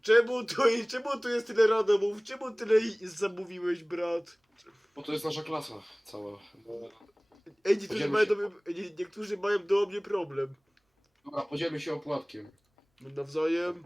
Czemu tu, czemu tu jest tyle randomów? Czemu tyle i- zamówiłeś, brat? Bo to jest nasza klasa cała. Ej, niektórzy mają się. do mnie, nie, niektórzy mają do mnie problem. Dobra, podzielmy się opłatkiem. Nawzajem.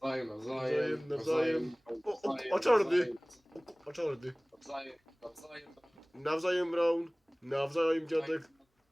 Nawzajem, nawzajem, Nawzajem, O, o, nawzajem, o czarny. nawzajem, O, ku- o czarny. Nawzajem, nawzajem. Nawzajem Brown. Nawzajem dziadek.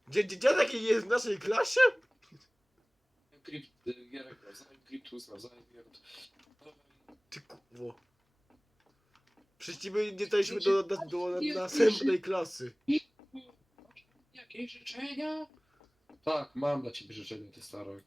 Dzie, dzie, dziadek jest w naszej klasie? Krypt, Gierek, nawzajem, Kryptus, nawzajem, Gierek. Ty kurwo. Przecież my nie daliśmy do, do, do, do następnej klasy. Jakieś życzenia? Tak, mam dla ciebie życzenia, ty stara.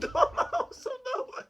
Doma usunąłem.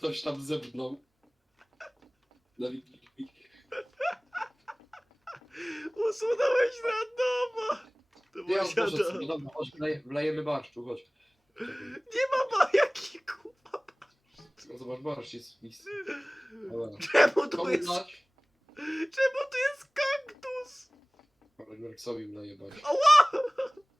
Coś tam zepnął. Na Wigilii. Usunąłeś randoma. To Ja dobra, chodź, wleje- wlejemy barszczu, chodź. Czekaj. Nie ma bajaki, kurwa. No zobacz, barszcz jest mis. Dobra. Czemu Komu jest... dać? Czemu to jest kaktus? Dobra, Jurek sobie wleje barszcz. Ała!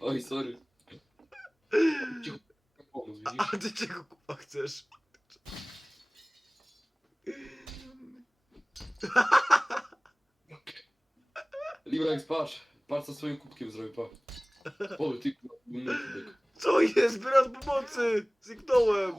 Oj, sorry. Cicho, pomóc, A, widzisz? a ty czego kurwa chcesz? Librex, patrz. Patrz co swoim kubkiem zrobił, pa. Ty mój kubek. Co jest? Brat pomocy! Zniknąłem!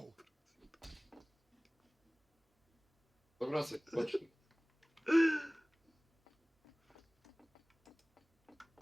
Dobra, se, chodź.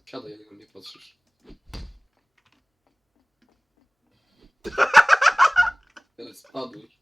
Siadaj, jak na mnie patrzysz. Ale spadłeś.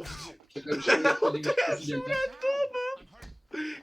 O, Czekaj, że nie wchodzi w Teraz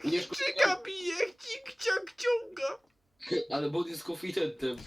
Nie Czyka bije, cik ciąga! ale bo on jest konfidentem.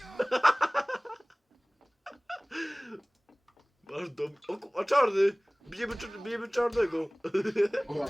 Masz dom... O, ku- a czarny! Bijemy, bijemy czarnego! Dobra.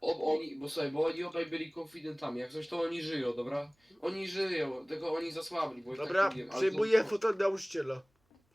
O, oni, bo słuchaj, bo oni obaj byli konfidentami, jak coś to oni żyją, dobra? Oni żyją, tylko oni zasłabli, bo i Dobra, tak nie wiem, ale przejmuję to- fotel nauczyciela.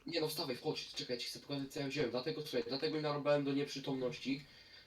Nie no, wstawaj, wchodź, czekaj, ci chcę pokazać co ja wziąłem, dlatego słuchaj, dlatego im narobałem do nieprzytomności,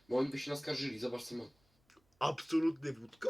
bo oni by się naskarżyli, zobacz co mam. Absolutny wódka?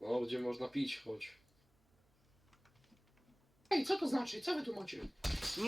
No, będzie można pić, chodź. Ej, co to znaczy? Co wy tu macie?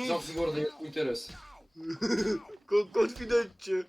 Zamknij mordę, jest interes. Ko- Konfidencie!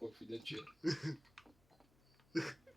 Konfidencie.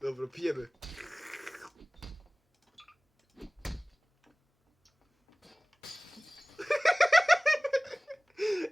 Dobra, pijemy.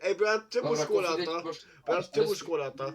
Ej, brat, czemu Dobra, szkło konfident lata? masz- Brat, czemu szkło lata?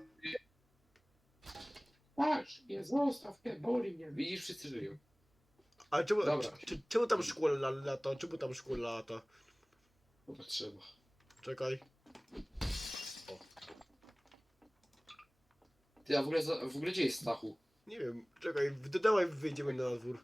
Patrz, nie zostaw mnie, boli mnie. Widzisz, wszyscy żyją. Ale czemu, Dobra. c- czemu tam szkło la- lata? Czemu tam szkło lata? Bo tak trzeba. Czekaj. Ty, a w ogóle, za, w ogóle gdzie jest Stachu? Nie wiem, czekaj, w- dawaj wyjdziemy na dwór.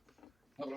Dobra.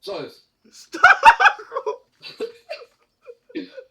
Co jest? Stachu!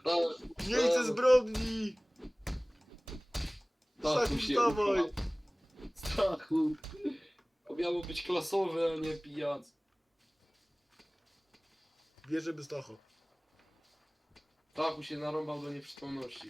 Stachu, Nie chcę zbrodni! Stachu, się wstawaj! Stachu. To miało być klasowe, a nie pijac. Bierzemy Stacha. Stachu się narąbał do nieprzytomności.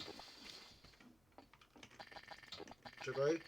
Czekaj.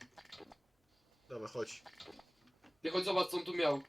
Dobra, chodź. Ty chodź zobacz co on tu miał.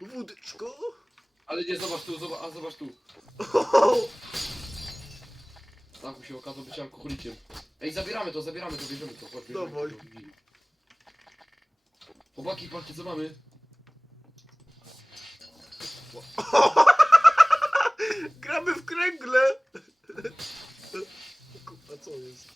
Wódeczko? Ale nie, zobacz tu, zobacz, a zobacz tu. Stachu się okazał być alkoholikiem. Ej, zabieramy to, zabieramy to, bierzemy to. Chodź, bierzemy Dawaj. to. Chłopaki, patrzcie co mamy. Gramy w kręgle! Kurwa, co jest?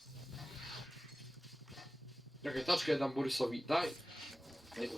Czekaj, taczkę dam Borysowi. Daj. Daj to.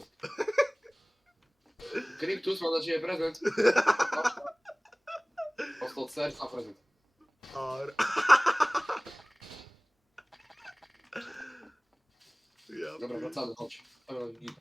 Kryptus ma dla ciebie prezent. Prosto od serca prezent. Ar. Ja Dobra, wracamy, chodź. Dobra, git.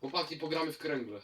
Chłopaki, pogramy w kręgle.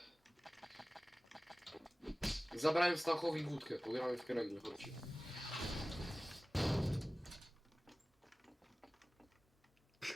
Zabrałem Stachowi wódkę, pogramy w kręgle, chodź.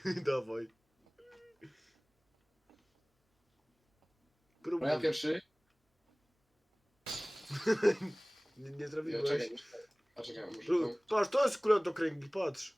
Dawaj. Próbuj. ja pierwszy. Nie, nie Ja, trafiłeś. czekaj, a czekaj, może Lu- to... Patrz, to jest kula do kręgi, patrz.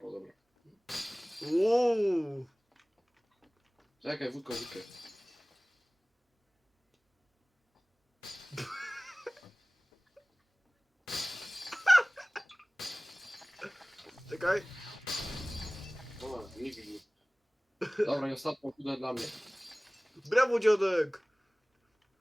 O, dobra. Wow. Czekaj, wódko, wódkę. Czekaj. Dobra, nie widzę. Dobra, i ostatnią kudę dla mnie. Brawo, dziadek.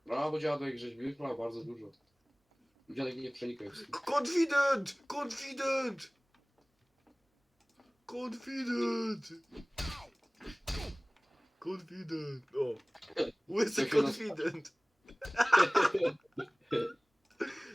Brawo dziadek, żeś wychlał bardzo dużo. Dziadek nie przenikaj Confident! Confident! Confident! Confident! O! Łysy To się confident!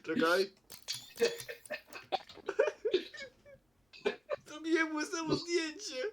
Czekaj. Zrobiłem łysemu zdjęcie!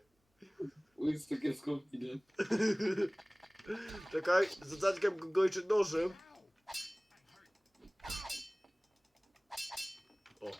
Łystek jest konfident. Czekaj, zatkam go go jeszcze nożem. O.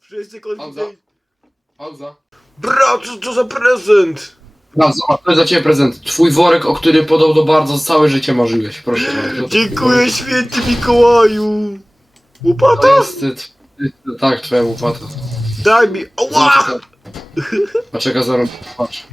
Wszyscy konfidenci. Pauza. Co to za prezent? No, zobacz, to jest za ciebie prezent. Twój worek, o którym podobno bardzo całe życie marzyłeś. Proszę bardzo. Dziękuję święty Mikołaju. Łopata? To jest... y, y, Tak, twoja łopata. Daj mi. Ała! A czeka za rąk. Patrz.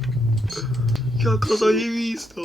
Jaka zajebista.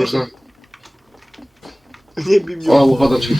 Można... Nie bij mnie. O, łopata ci.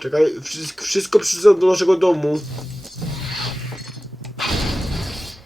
Czekaj, wszystko, wszystko przyszedł do naszego domu,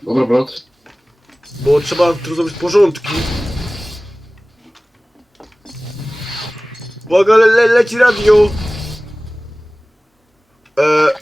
Dobra, brat. bo trzeba tu zrobić porządki. Uwaga, le, le, leci radio. E...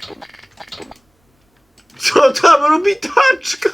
Co tam robi taczka?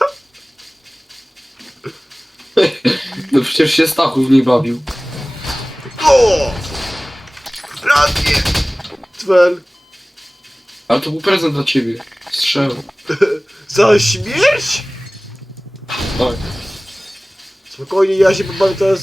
No przecież się Stachów nie bawił. O! Radio! Cwel. Ale to był prezent dla ciebie. Strzel. Za śmierć? Tak. Spokojnie, ja się pobawię teraz.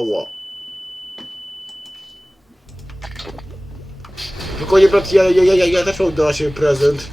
Oła. Spokojnie, brat, ja, ja, ja, ja, ja też mam dla siebie prezent.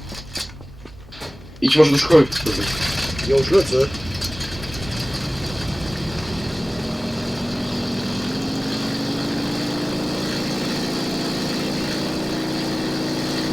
Idź może do szkoły. Ja już lecę.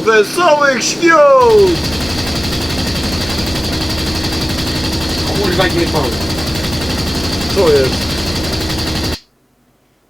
Wesołych świąt! Kurwa, mnie pan. Co jest?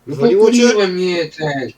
Wywaliło cię? Popaliłem mnie ten.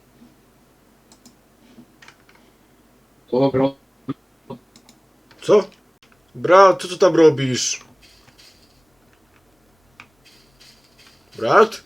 Dobra. Co? Brat, co ty tam robisz? Brat?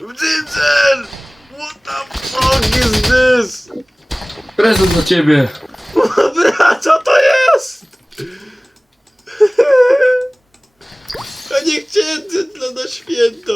Wdzycel! What the fuck is this? Prezent dla ciebie. Brat, co to jest? A nie chciałem dla na święta.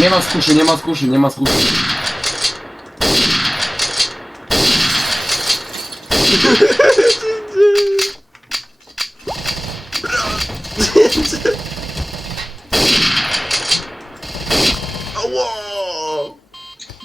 Nie ma skuszy, nie ma skuszy, nie ma skuszy.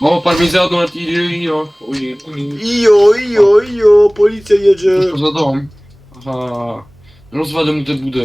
O, parmizano artiglio. Uj, uj. Ijo, ijo, ijo, policja jedzie. Co za dom? Aha. Rozwalę mu tę budę.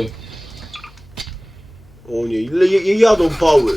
O nie, ile je, je jadą pały.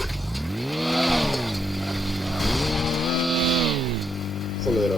Cholera.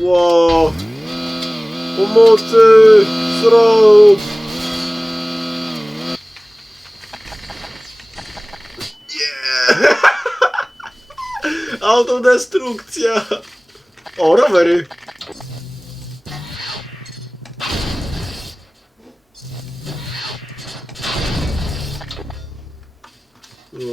Ło! Pomocy! Srot! Nie! Autodestrukcja! O, rowery!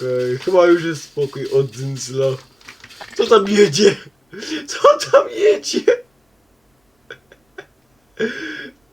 Okej, chyba już jest spokój od Dynzla. Co tam jedzie? Co tam jedzie?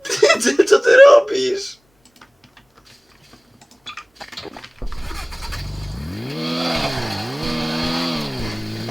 Ty, co ty robisz?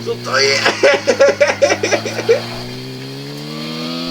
Co to jest?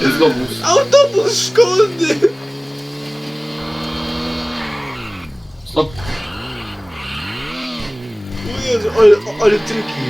Jest. Autobus szkolny! Ale tryki.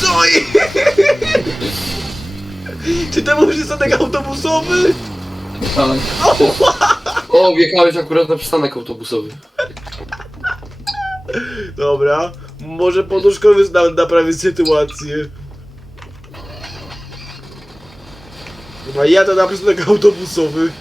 Co. Czy to był przystanek autobusowy? Tak. O, wjechałeś akurat na przystanek autobusowy. Dobra, może poduszkowy zna naprawi sytuację. Dobra, jadę na przystanek autobusowy.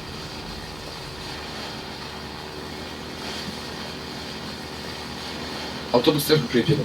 Autobus też przyjedzie.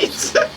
Widzę.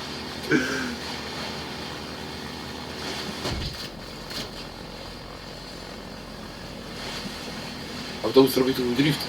Autobus robi tu drift.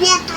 What the...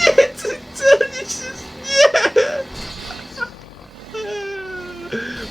Nie, ty celnie się... Nie!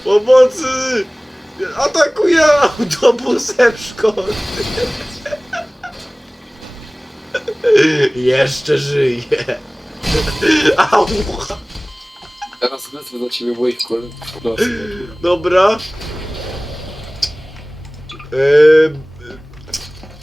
Pomocy! Atakuję autobusem szkolnym! Jeszcze żyje! Au! Teraz wezmę do ciebie moich kolegów klasie. Dobra.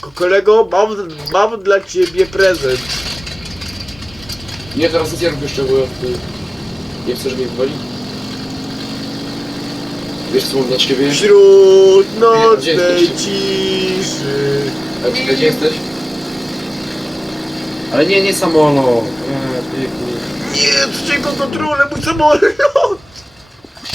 Ko- kolego, mam, mam dla ciebie prezent. Nie, teraz nie rób jeszcze, bo ja tutaj nie chcę, żeby mnie wywali. Wiesz co mam dla ciebie? Wśród Gdzie nocnej ciszy. A czekaj, gdzie jesteś? Ale nie, nie samolot. Eee. Nie, przeciwko kontrolę, mój samolot.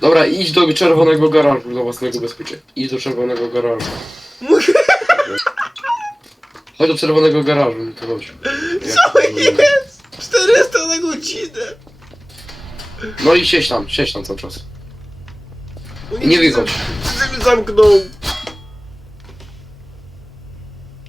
Dobra, idź do czerwonego garażu dla własnego bezpieczeństwa. Idź do czerwonego garażu. Chodź do czerwonego garażu, no to chodź. Co jest? 400 na godzinę. No i siedź tam, siedź tam cały czas. Nie wychodź. Zamknął.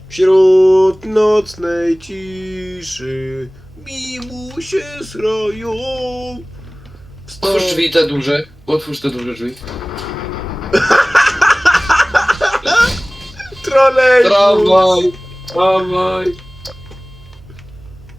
Wśród nocnej ciszy mi mu się sroją. Otwórz drzwi te duże. Otwórz te duże drzwi. Trolej! Tramwaj! Tramwaj!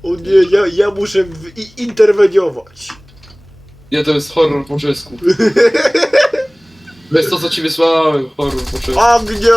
O nie, ja, ja muszę w, i, interweniować. Nie, to jest horror po czesku. To jest to, co ci wysłałem, horror po czesku. Ognia!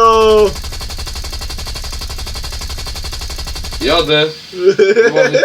Jadę. Uważaj.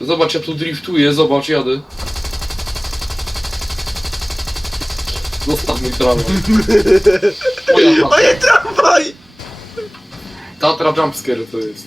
Zobacz, ja tu driftuję, zobacz, jadę. Zostaw mój tramwaj. Moja O tatra, nie, tramwaj! tatra jumpscare to jest.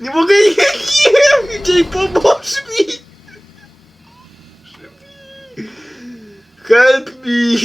Nie mogę jechać! Gdzie pomóż mi! Help me!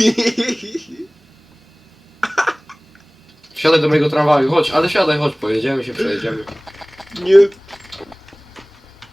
Wsiadaj do mojego tramwaju, chodź, ale siadaj, chodź, pojedziemy się, przejedziemy. Nie,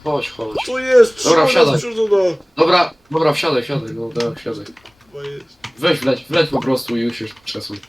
Chodź, chodź. co jest? Dobra, Trzyma wsiadaj. nas przyroda. Dobra, dobra, wsiadaj, wsiadaj, no tak, wsiadaj. Chyba jest. Weź wleć, wleć po prostu i już się przesuń.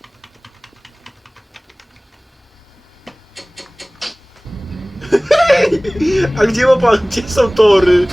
A gdzie ma pan? Gdzie są tory?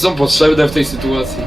Są potrzebne w tej sytuacji?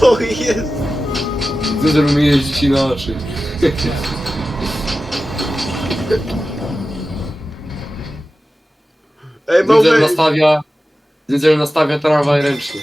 Co jest? Zyzel umie jeździć inaczej. Ej, Zyzel mamy... nastawia... Zyzel nastawia tramwaj ręcznie.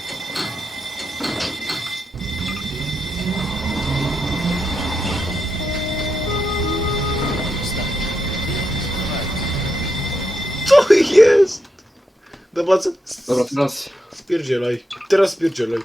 Teraz... Spierdzielaj. Teraz spierdzielaj.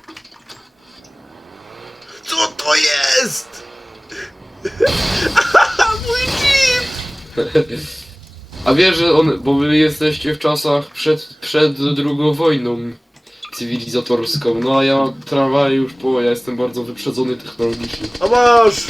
Co to jest? Mój jeep! A wiesz, że on... Bo wy jesteście w czasach przed, przed drugą wojną cywilizatorską, no a ja tramwaj już po... Ja jestem bardzo wyprzedzony technologicznie. A masz!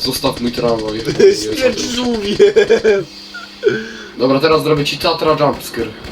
Zostaw mój tramwaj. Spierdź żółwie! Dobra, teraz zrobię ci Tatra Jumpscare.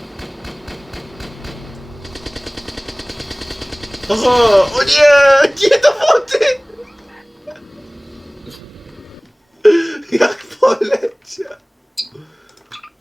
Aha! O nie! Nie do wody! Jak poleciał!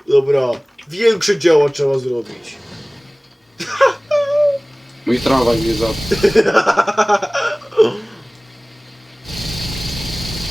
Dobra, większe dzieło trzeba zrobić. Mój tramwaj mnie za...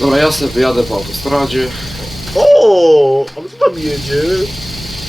Dobra, ja sobie wyjadę po autostradzie. O, a kto tam jedzie?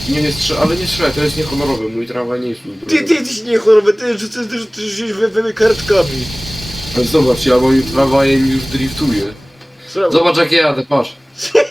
Nie, nie strzel, ale nie strzelaj, to jest niehonorowe, mój tramwaj nie jest tu. Ty, ty jesteś niechorowy, ty rzucasz ty, ty, ty, wy, wy, kartkami. Ale zobacz, ja moim tramwajem już driftuję. Zobacz. Zobacz jak ja jadę, patrz.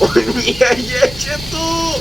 O nie, jedzie tu!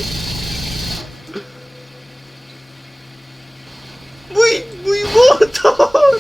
Mój, mój motor!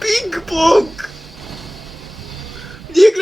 Ping pong! Nie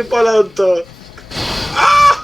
grajmy w wypalanta! A!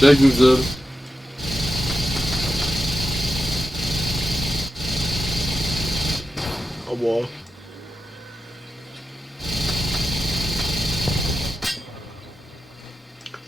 Cześć, Guzer. Ała.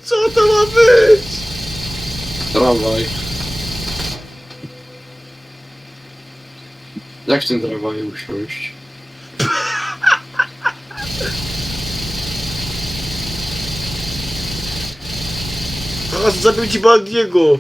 Co to ma być? Tramwaj. Jak w tym tramwaju usiąść? Teraz zabił ci Baldiego!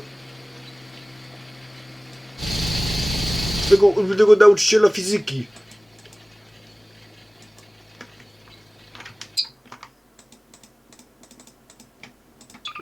Twego ulubionego nauczyciela fizyki.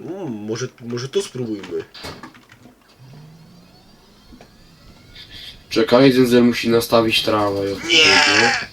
Mm, może, może to spróbujmy. Czekaj, Zenzel musi nastawić od Nie!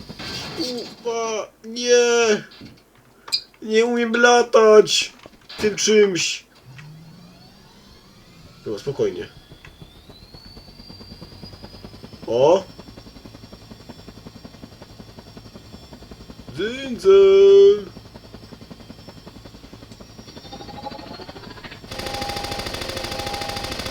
Ufa, nie! Nie umiem latać! Tym czymś! No, spokojnie. O! Dzyndzel!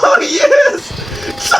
Co jest? Co?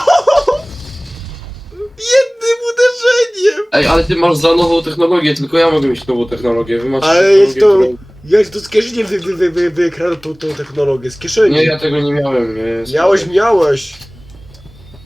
Jednym uderzeniem! Ej, ale ty masz za nową technologię, tylko ja mogę mieć nową technologię. Wy macie Ale jest technologię, to... którą- Jak to z kieszeni wy, wy, wy, wy, wykradł tą, tą technologię? Z kieszeni? Nie, ja tego nie miałem, nie. Miałeś, miałeś!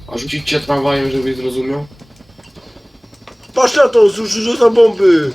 A rzucić cię tramwajem, żebyś zrozumiał? Patrz na to, rzu- rzucam bomby!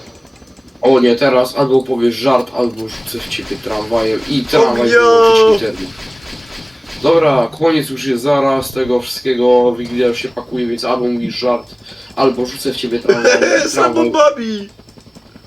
O nie, teraz albo powiesz żart, albo rzucę w ciebie tramwajem i tramwaj Ognia! internet. Dobra, koniec już jest zaraz tego wszystkiego, Wigilia już się pakuje, więc albo mówisz żart, albo rzucę w ciebie tramwaj, tramwaj, bombami!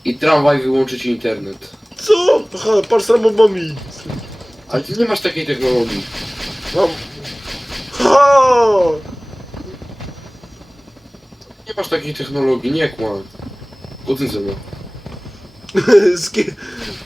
i tramwaj wyłączyć internet. Co? Aha, patrz z bombami! Ale ty nie masz takiej technologii. Mam... Ha! Nie masz takiej technologii, nie kłam. Kucyn ze mną. Z ki...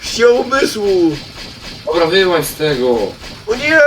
Siłą umysłu! Dobra, wyłaź z tego. O nie!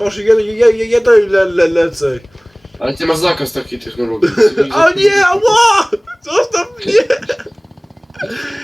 Ja, ja, ja dalej le, le, lecę. Ale ty masz zakaz takiej technologii. O nie, ała! Zostaw mnie!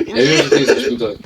Ja wiem, że ty jesteś tutaj.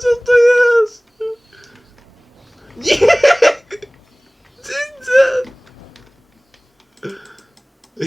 Co to jest? Nie! Cyndzel!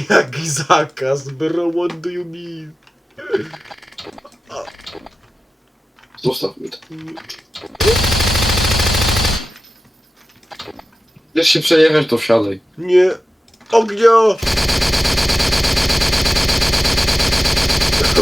Jaki zakaz, bro, what do you mean? Zostaw mnie. Chcesz się przejechać, to wsiadaj. Nie! Ognia!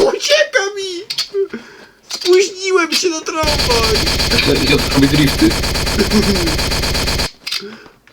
Ucieka mi! Spóźniłem się na tramwaj! Ja robię drifty.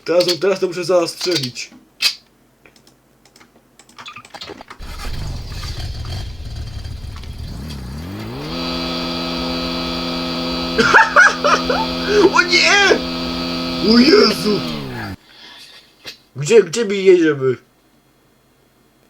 Teraz, teraz to muszę zastrzelić. O nie! O Jezu! Gdzie, gdzie my jedziemy?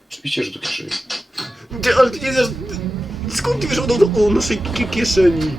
Oczywiście, że do kieszeni. Ty, ale ty nie znasz... Skąd ty wiesz o, o, naszej ki- kieszeni?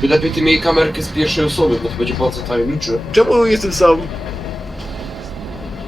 To lepiej ty miej kamerkę z pierwszej osoby, bo to będzie bardzo tajemnicze. Czemu jestem sam?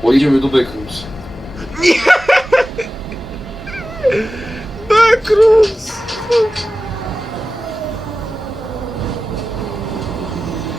Bo idziemy do Backrooms. Nie! Backrooms!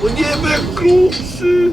O nie, backroomsy!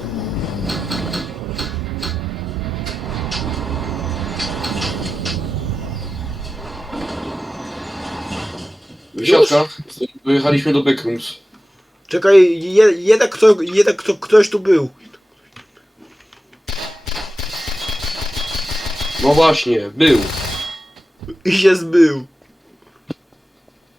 Siatka, wyjechaliśmy do Backrooms. Czekaj, je, jednak, kto, jednak kto, ktoś tu był. No właśnie, był. I się zbył.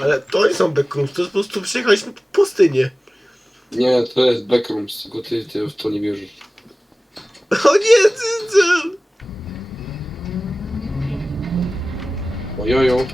Ale to nie są backrooms, to jest po prostu przyjechaliśmy po pustynię. Nie, to jest Backrooms, tylko ty, ty w to nie wierzysz. O nie, cyndzel! Ojojo.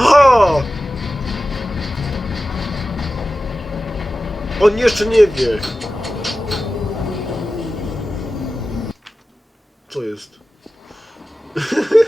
Ha! On jeszcze nie wie. Co jest?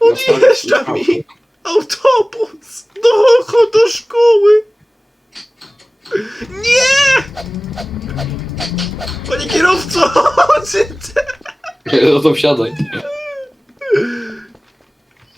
Odjeżdża mi autobus do, do szkoły. Nie! Panie kierowco! Cyndzel! No to wsiadaj.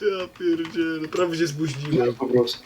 Ja pierdzielę, prawie się spóźniłem. No po prostu.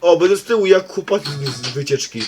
O, będę z tyłu jak chłopaki z z wycieczki.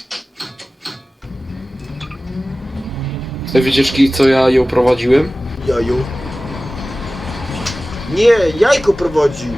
Te wycieczki, co ja ją prowadziłem? Jaju. Nie, jajko prowadzi.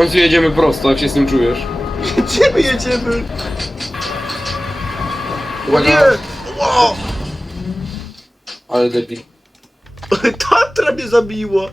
Końcu jedziemy prosto, jak się z tym czujesz? Gdzie my jedziemy? O nie! Ło! Ale debil. Tatra mnie zabiła.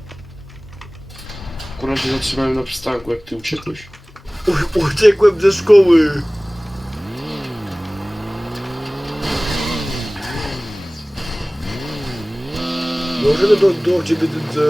Akurat się zatrzymałem na przystanku, jak ty uciekłeś. U- Uciekłem ze szkoły. Możemy do, do ciebie ten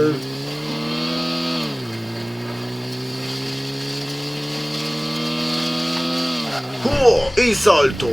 cel. Ho! I salto!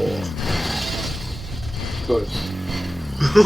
To jest.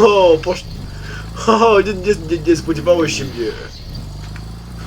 O, posz... Haha, nie, nie, nie, nie spodziewałeś się mnie.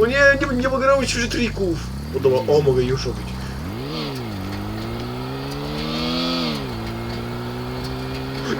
O nie, nie, nie mogę robić już trików. Podoba, o, mogę już robić.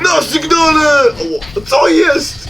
Na sygnale! O, co jest?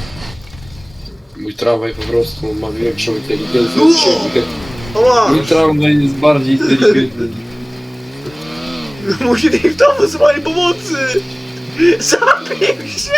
Mój tramwaj Ała! Mój jest bardziej inteligentny. Musi ich tam wysłali pomocy! Zabił się!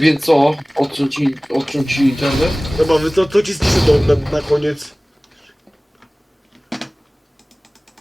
Więc co? Odciąć ci, odciąć ci internet? Dobra, wy to, to ci zniszczę to na, na koniec.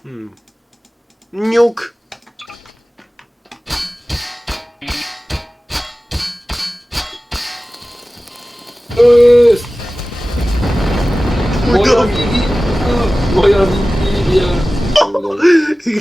Hmm. Niuk! Mój Moja! Wigilia! Moja!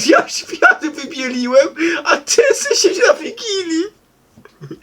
Ja światy wybieliłem, a ty jesteś na Wigilii!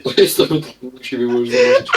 To jest to, u siebie możesz zobaczyć.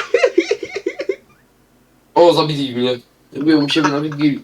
O, zabili mnie. Byłem u siebie na Wigilii.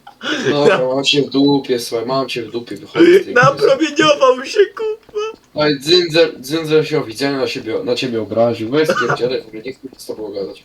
Dobra, mam cię w dupie, słuchaj, mam cię w dupie, wychodzę z tej Napromieniował się, kurwa! Ale Dzyndzel, Dzyndzel się oficjalnie na, siebie, na ciebie obraził. Weź stwierdziele, w ogóle nie chcę z tobą gadać.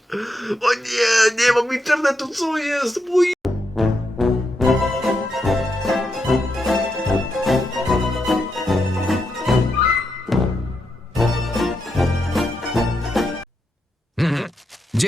O nie, nie mam internetu, co jest? Mój...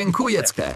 Dziękuję, Ckę.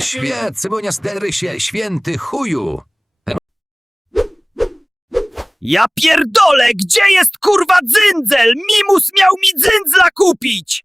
Świec, boniastery się, święty chuju. Ja pierdolę, gdzie jest kurwa dzyndzel? Mimus miał mi dzyndzla kupić!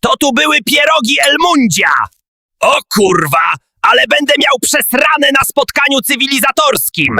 To tu były pierogi Elmundzia! O kurwa, ale będę miał przesrane na spotkaniu cywilizatorskim!